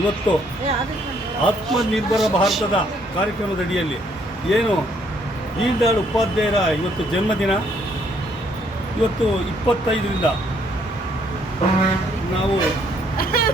ಇವತ್ತು ಆತ್ಮನಿರ್ಭರ ಭಾರತದ ಕಾರ್ಯಕ್ರಮದ ಅಡಿಯಲ್ಲಿ ಏನು ದೀನ್ ದಯಾಳ್ ಉಪಾಧ್ಯಾಯರ ಇವತ್ತು ಜನ್ಮದಿನ? ಇವತ್ತು ಇಪ್ಪತ್ತೈದರಿಂದ ನಾವು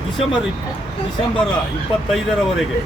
ಡಿಸೆಂಬರ್ ಇಪ್ಪ ಡಿಸೆಂಬರ್ ಇಪ್ಪತ್ತೈದರವರೆಗೆ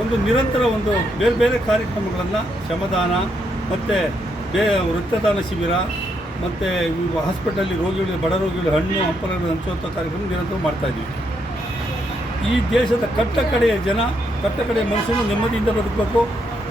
ಒಂದು ನಿರಂತರ ಒಂದು ಬೇರೆ ಬೇರೆ ಕಾರ್ಯಕ್ರಮಗಳನ್ನು ಶ್ರಮದಾನ ಮತ್ತು ಬೇ ವೃತ್ತದಾನ ಶಿಬಿರ ಮತ್ತು ಹಾಸ್ಪಿಟಲಲ್ಲಿ ರೋಗಿಗಳಿಗೆ ಬಡ ರೋಗಿಗಳಿಗೆ ಹಣ್ಣು ಹಂಪಲಗಳು ಹಂಚುವಂಥ ಕಾರ್ಯಕ್ರಮ ನಿರಂತರ ಮಾಡ್ತಾಯಿದ್ದೀವಿ ಈ ದೇಶದ ಕಟ್ಟ ಕಡೆಯ ಜನ ಕಟ್ಟ ಕಡೆಯ ಮನುಷ್ಯನು ನೆಮ್ಮದಿಯಿಂದ ಬದುಕಬೇಕು.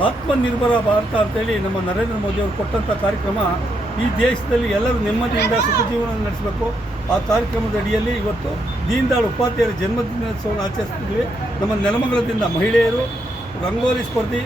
ಆತ್ಮನಿರ್ಭರ ಭಾರತ ಅಂತೇಳಿ ನಮ್ಮ ನರೇಂದ್ರ ಮೋದಿ ಅವರು ಕೊಟ್ಟಂಥ ಕಾರ್ಯಕ್ರಮ ಈ ದೇಶದಲ್ಲಿ ಎಲ್ಲರೂ ನೆಮ್ಮದಿಯಿಂದ ಸುಖ ಜೀವನ ನಡೆಸಬೇಕು. ಆ ಕಾರ್ಯಕ್ರಮದ ಅಡಿಯಲ್ಲಿ ಇವತ್ತು ದೀನ್ ಉಪಾಧ್ಯಾಯರ ಜನ್ಮದಿನೋತ್ಸವವನ್ನು ಆಚರಿಸ್ತಿದ್ವಿ. ನಮ್ಮ ನೆಲಮಂಗಲದಿಂದ ಮಹಿಳೆಯರು, ರಂಗೋಲಿ ಸ್ಪರ್ಧಿ,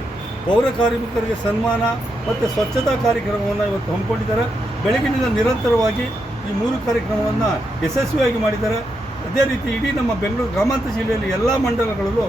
ಪೌರ ಕಾರ್ಮಿಕರಿಗೆ ಸನ್ಮಾನ ಮತ್ತು ಸ್ವಚ್ಛತಾ ಕಾರ್ಯಕ್ರಮವನ್ನು ಇವತ್ತು ಹಮ್ಮಿಕೊಂಡಿದ್ದಾರೆ. ಬೆಳಗಿನಿಂದ ನಿರಂತರವಾಗಿ ಈ ಮೂರು ಕಾರ್ಯಕ್ರಮವನ್ನು ಯಶಸ್ವಿಯಾಗಿ ಮಾಡಿದ್ದಾರೆ. ಅದೇ ರೀತಿ ಇಡೀ ನಮ್ಮ ಬೆಂಗಳೂರು ಗ್ರಾಮಾಂತರ ಜಿಲ್ಲೆಯಲ್ಲಿ ಎಲ್ಲ ಮಂಡಲಗಳಲ್ಲೂ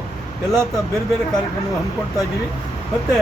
ಎಲ್ಲ ತ ಬೇರೆ ಬೇರೆ ಕಾರ್ಯಕ್ರಮ ಹಮ್ಮಿಕೊಳ್ತಾ ಇದ್ದೀವಿ. ಮತ್ತು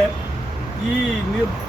ಈ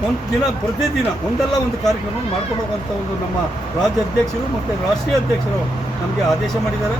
ಒಂದು ದಿನ, ಪ್ರತಿದಿನ ಒಂದಲ್ಲ ಒಂದು ಕಾರ್ಯಕ್ರಮ ಮಾಡ್ಕೊಂಡು ಹೋಗುವಂಥ ಒಂದು ನಮ್ಮ ರಾಜ್ಯ ಅಧ್ಯಕ್ಷರು ಮತ್ತು ರಾಷ್ಟ್ರೀಯ ಅಧ್ಯಕ್ಷರು ನಮಗೆ ಆದೇಶ ಮಾಡಿದ್ದಾರೆ.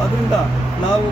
ಆದ್ದರಿಂದ ನಾವು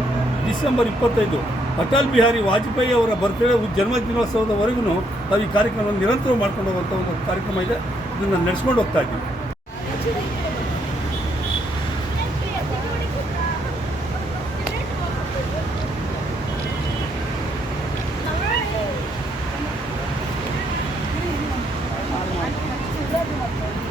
ಡಿಸೆಂಬರ್ ಇಪ್ಪತ್ತೈದು ಅಟಲ್ ಬಿಹಾರಿ ವಾಜಪೇಯಿ ಅವರ ಬರ್ತ್ಡೇ ಜನ್ಮದಿನೋತ್ಸವದವರೆಗೂ ನಾವು ಈ ಕಾರ್ಯಕ್ರಮವನ್ನು ನಿರಂತರ ಮಾಡ್ಕೊಂಡು ಹೋಗುವಂಥ ಒಂದು ಕಾರ್ಯಕ್ರಮ ಇದೆ. ಇದನ್ನು ನಡೆಸ್ಕೊಂಡು ಹೋಗ್ತಾ ಇದ್ದೀವಿ.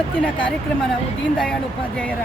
ಇವತ್ತಿನ ಕಾರ್ಯಕ್ರಮ ನಾವು ದೀನ್ ದಯಾಳ್ ಉಪಾಧ್ಯಾಯರ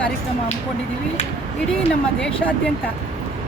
ಕಾರ್ಯಕ್ರಮ ಹಮ್ಮಿಕೊಂಡಿದ್ದೀವಿ. ಇಡೀ ನಮ್ಮ ದೇಶಾದ್ಯಂತ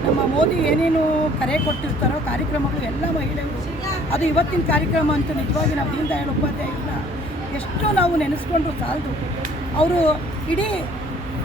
ನಮ್ಮ ಮೋದಿ ಏನೇನು ಕರೆ ಕೊಟ್ಟಿರ್ತಾರೋ ಕಾರ್ಯಕ್ರಮಗಳು ಎಲ್ಲ ಮಹಿಳೆಯರು. ಅದು ಇವತ್ತಿನ ಕಾರ್ಯಕ್ರಮ ಅಂತೂ ನಿಜವಾಗಿ ನಾವು ದೀನ್ ದಯಾಳ್ ಉಪಾಧ್ಯಾಯರನ್ನ ಎಷ್ಟು ನಾವು ನೆನೆಸ್ಕೊಂಡ್ರು ಸಾಲದು. ಅವರು ಇಡೀ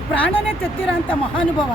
ಪ್ರಾಣನೇ ತೆತ್ತಿರೋ ಅಂಥ ಮಹಾನುಭವ.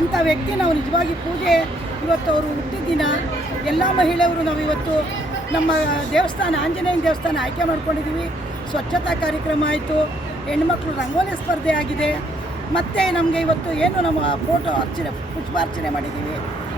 ಅಂಥ ವ್ಯಕ್ತಿ ನಾವು ನಿಜವಾಗಿ ಪೂಜೆ ಇವತ್ತು ಅವರು ಹುಟ್ಟಿದ ದಿನ ಎಲ್ಲ ಮಹಿಳೆಯರು ನಾವು ಇವತ್ತು ನಮ್ಮ ದೇವಸ್ಥಾನ, ಆಂಜನೇಯನ ದೇವಸ್ಥಾನ ಆಯ್ಕೆ ಮಾಡ್ಕೊಂಡಿದ್ದೀವಿ. ಸ್ವಚ್ಛತಾ ಕಾರ್ಯಕ್ರಮ ಆಯಿತು. ಹೆಣ್ಮಕ್ಳು ರಂಗೋಲಿ ಸ್ಪರ್ಧೆ ಆಗಿದೆ. ಮತ್ತು ನಮಗೆ ಇವತ್ತು ಏನು ನಮ್ಮ ಫೋಟೋ ಅರ್ಚನೆ, ಪುಷ್ಪಾರ್ಚನೆ ಮಾಡಿದ್ದೀವಿ.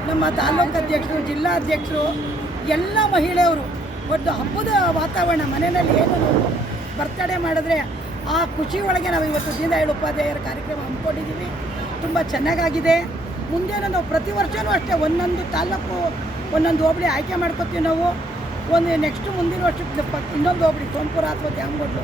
ನಮ್ಮ ತಾಲೂಕು ಅಧ್ಯಕ್ಷರು, ಜಿಲ್ಲಾ ಅಧ್ಯಕ್ಷರು, ಎಲ್ಲ ಮಹಿಳೆಯರು. ಒಂದು ಹಬ್ಬದ ವಾತಾವರಣ, ಮನೆಯಲ್ಲಿ ಏನು ಬರ್ತಡೆ ಮಾಡಿದ್ರೆ ಆ ಖುಷಿ ಒಳಗೆ ನಾವು ಇವತ್ತು ದೀನದಯಾಳ್ ಉಪಾಧ್ಯಾಯರ ಕಾರ್ಯಕ್ರಮ ಹಮ್ಮಿಕೊಂಡಿದ್ದೀವಿ. ತುಂಬ ಚೆನ್ನಾಗಾಗಿದೆ. ಮುಂದೇನು ನಾವು ಪ್ರತಿ ವರ್ಷವೂ ಅಷ್ಟೇ ಒಂದೊಂದು ತಾಲೂಕು, ಒಂದೊಂದು ಹೋಬಳಿ ಆಯ್ಕೆ ಮಾಡ್ಕೋತೀವಿ ನಾವು. ಒಂದು ನೆಕ್ಸ್ಟ್ ಮುಂದಿನ ವರ್ಷಕ್ಕೆ ಇನ್ನೊಂದು ಹೋಗ್ಬಿಡಿ ಸೋಂಪುರ ಅಥವಾ ದ್ಯಾಮಗೋಡ್ಲು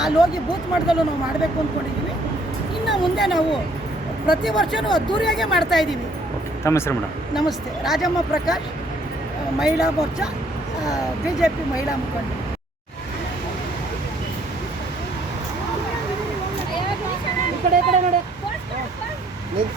ಅಲ್ಲಿ ಹೋಗಿ ಬೂತ್ ಮಾಡ್ದಲ್ಲೂ ನಾವು ಮಾಡಬೇಕು ಅಂದ್ಕೊಂಡಿದ್ದೀವಿ ಇನ್ನು ಮುಂದೆ ನಾವು ಪ್ರತಿ ವರ್ಷವೂ ಅದ್ದೂರಿಯಾಗೇ ಮಾಡ್ತಾ ಇದ್ದೀವಿ ತಮ್ಮ ಹೆಸರು ಮೇಡಮ್? ನಮಸ್ತೆ. ರಾಜಮ್ಮ ಪ್ರಕಾಶ್ ಮಹಿಳಾ ಮೋರ್ಚಾ ಬಿ ಜೆ ಪಿ ಮಹಿಳಾ ಮುಖಂಡ.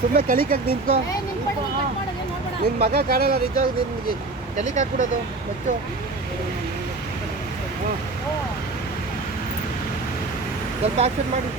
ಸುಮ್ಮನೆ ಕಲಿಕಕ್ಕೆ ನಿಂತ್ಕೋ. ನಿನ್ ಮಗ ಕಾಣಲ್ಲ ನಿಜವಾಗಿ ನಿನ್ಗೆ. ಕಲಿಕ್ ಹಾಕ್ಬಿಡೋದು ಹೆಚ್ಚು ಸ್ವಲ್ಪ ಆಕ್ಷನ್ ಮಾಡಿ.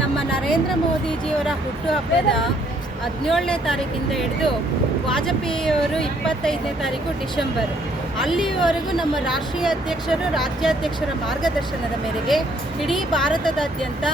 ನಮ್ಮ ನರೇಂದ್ರ ಮೋದಿಜಿಯವರ ಹುಟ್ಟುಹಬ್ಬದ ಹದಿನೇಳನೇ ತಾರೀಕಿಂದ ಹಿಡಿದು ವಾಜಪೇಯಿಯವರು ಇಪ್ಪತ್ತೈದನೇ ತಾರೀಕು ಡಿಸೆಂಬರ್. ಅಲ್ಲಿವರೆಗೂ ನಮ್ಮ ರಾಷ್ಟ್ರೀಯ ಅಧ್ಯಕ್ಷರು, ರಾಜ್ಯಾಧ್ಯಕ್ಷರ ಮಾರ್ಗದರ್ಶನದ ಮೇರೆಗೆ ಇಡೀ ಭಾರತದಾದ್ಯಂತ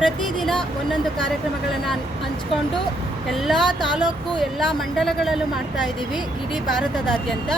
ಪ್ರತಿದಿನ ಒಂದೊಂದು ಕಾರ್ಯಕ್ರಮಗಳನ್ನು ಹಂಚ್ಕೊಂಡು ಎಲ್ಲ ತಾಲೂಕು, ಎಲ್ಲ ಮಂಡಲಗಳಲ್ಲೂ ಮಾಡ್ತಾ ಇದ್ದೀವಿ ಇಡೀ ಭಾರತದಾದ್ಯಂತ.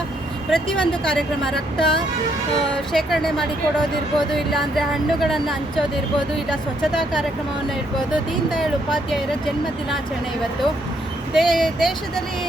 ಪ್ರತಿಯೊಂದು ಕಾರ್ಯಕ್ರಮ ರಕ್ತ ಶೇಖರಣೆ ಮಾಡಿ ಕೊಡೋದಿರ್ಬೋದು, ಇಲ್ಲಾಂದರೆ ಹಣ್ಣುಗಳನ್ನು ಹಂಚೋದಿರ್ಬೋದು, ಇಲ್ಲ ಸ್ವಚ್ಛತಾ ಕಾರ್ಯಕ್ರಮವನ್ನು ಇರ್ಬೋದು ದೀನ್ ದಯಾಳ್ ಉಪಾಧ್ಯಾಯರ ಜನ್ಮ ದಿನಾಚರಣೆ ಇವತ್ತು. ದೇಶದಲ್ಲಿ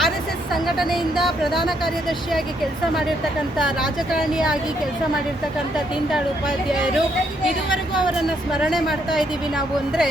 ಆರ್ ಎಸ್ ಎಸ್ ಸಂಘಟನೆಯಿಂದ ಪ್ರಧಾನ ಕಾರ್ಯದರ್ಶಿಯಾಗಿ ಕೆಲಸ ಮಾಡಿರ್ತಕ್ಕಂಥ ರಾಜಕಾರಣಿಯಾಗಿ ಕೆಲಸ ಮಾಡಿರ್ತಕ್ಕಂಥ ದೀನ್ ದಯಾಳ್ ಉಪಾಧ್ಯಾಯರು, ಇದುವರೆಗೂ ಅವರನ್ನು ಸ್ಮರಣೆ ಮಾಡ್ತಾ ಇದ್ದೀವಿ ನಾವು ಅಂದರೆ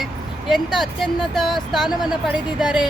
ಎಂಥ ಅತ್ಯುನ್ನತ ಸ್ಥಾನವನ್ನು ಪಡೆದಿದ್ದಾರೆ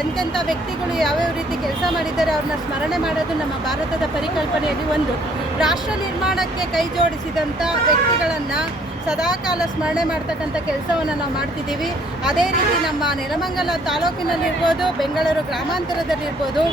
ಎಂತೆಂಥ ವ್ಯಕ್ತಿಗಳು ಯಾವ್ಯಾವ ರೀತಿ ಕೆಲಸ ಮಾಡಿದ್ದಾರೆ ಅವ್ರನ್ನ ಸ್ಮರಣೆ ಮಾಡೋದು ನಮ್ಮ ಭಾರತದ ಪರಿಕಲ್ಪನೆಯಲ್ಲಿ ಒಂದು. ರಾಷ್ಟ್ರ ನಿರ್ಮಾಣಕ್ಕೆ ಕೈ ಜೋಡಿಸಿದಂಥ ವ್ಯಕ್ತಿಗಳನ್ನು ಸದಾಕಾಲ ಸ್ಮರಣೆ ಮಾಡ್ತಕ್ಕಂಥ ಕೆಲಸವನ್ನು ನಾವು ಮಾಡ್ತಿದ್ದೀವಿ. ಅದೇ ರೀತಿ ನಮ್ಮ ನೆಲಮಂಗಲ ತಾಲೂಕಿನಲ್ಲಿರ್ಬೋದು, ಬೆಂಗಳೂರು ಗ್ರಾಮಾಂತರದಲ್ಲಿರ್ಬೋದು,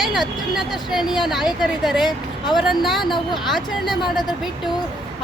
ಏನು ಅತ್ಯುನ್ನತ ಶ್ರೇಣಿಯ ನಾಯಕರಿದ್ದಾರೆ ಅವರನ್ನು ನಾವು ಆಚರಣೆ ಮಾಡೋದ್ರ ಬಿಟ್ಟು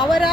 ಅವರ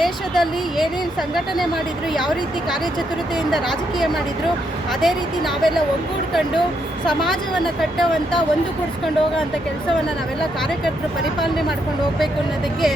ದೇಶದಲ್ಲಿ ಏನೇನು ಸಂಘಟನೆ ಮಾಡಿದ್ರು, ಯಾವ ರೀತಿ ಕಾರ್ಯಚತುರತೆಯಿಂದ ರಾಜಕೀಯ ಮಾಡಿದ್ರು, ಅದೇ ರೀತಿ ನಾವೆಲ್ಲ ಒಗ್ಗೂಡ್ಕೊಂಡು ಸಮಾಜವನ್ನು ಕಟ್ಟುವಂಥ ಒಂದು ಕೂಡಿಸ್ಕೊಂಡು ಹೋಗೋವಂಥ ಕೆಲಸವನ್ನು ನಾವೆಲ್ಲ ಕಾರ್ಯಕರ್ತರು ಪರಿಪಾಲನೆ ಮಾಡ್ಕೊಂಡು ಹೋಗಬೇಕು ಅನ್ನೋದಕ್ಕೆ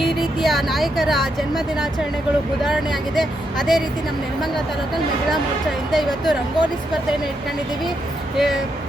ಈ ರೀತಿಯ ನಾಯಕರ ಜನ್ಮ ದಿನಾಚರಣೆಗಳು ಉದಾಹರಣೆಯಾಗಿದೆ ಅದೇ ರೀತಿ ನಮ್ಮ ನೆಲಮಂಗಲ ತಾಲೂಕಲ್ಲಿ ಮಹಿಳಾ ಮೋರ್ಚಾಯಿಂದ ಇವತ್ತು ರಂಗೋಲಿ ಸ್ಪರ್ಧೆಯನ್ನು ಇಟ್ಕೊಂಡಿದ್ದೀವಿ.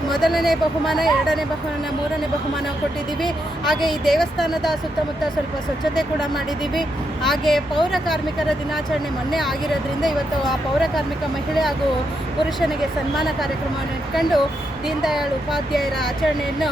ಮೊದಲನೇ ಬಹುಮಾನ, ಎರಡನೇ ಬಹುಮಾನ, ಮೂರನೇ ಬಹುಮಾನ ಕೊಟ್ಟಿದ್ದೀವಿ. ಹಾಗೆ ಈ ದೇವಸ್ಥಾನದ ಸುತ್ತಮುತ್ತ ಸ್ವಲ್ಪ ಸ್ವಚ್ಛತೆ ಕೂಡ ಮಾಡಿದ್ದೀವಿ. ಹಾಗೆ ಪೌರ ಕಾರ್ಮಿಕರ ದಿನಾಚರಣೆ ಮೊನ್ನೆ ಆಗಿರೋದ್ರಿಂದ ಇವತ್ತು ಆ ಪೌರ ಕಾರ್ಮಿಕ ಮಹಿಳೆ ಹಾಗೂ ಪುರುಷನಿಗೆ ಸನ್ಮಾನ ಕಾರ್ಯಕ್ರಮವನ್ನು ಇಟ್ಕೊಂಡು ದೀನ್ದಯಾಳ್ ಉಪಾಧ್ಯಾಯರ ಆಚರಣೆಯನ್ನು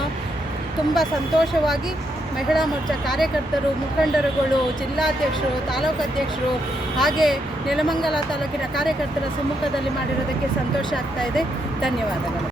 ತುಂಬ ಸಂತೋಷವಾಗಿ ಮಹಿಳಾ ಮೋರ್ಚಾ ಕಾರ್ಯಕರ್ತರು, ಮುಖಂಡರುಗಳು, ಜಿಲ್ಲಾಧ್ಯಕ್ಷರು, ತಾಲೂಕು ಅಧ್ಯಕ್ಷರು ಹಾಗೆ ನೆಲಮಂಗಲ ತಾಲೂಕಿನ ಕಾರ್ಯಕರ್ತರ ಸಮ್ಮುಖದಲ್ಲಿ ಮಾಡಿರೋದಕ್ಕೆ ಸಂತೋಷ ಆಗ್ತಾ ಇದೆ. ಧನ್ಯವಾದಗಳು.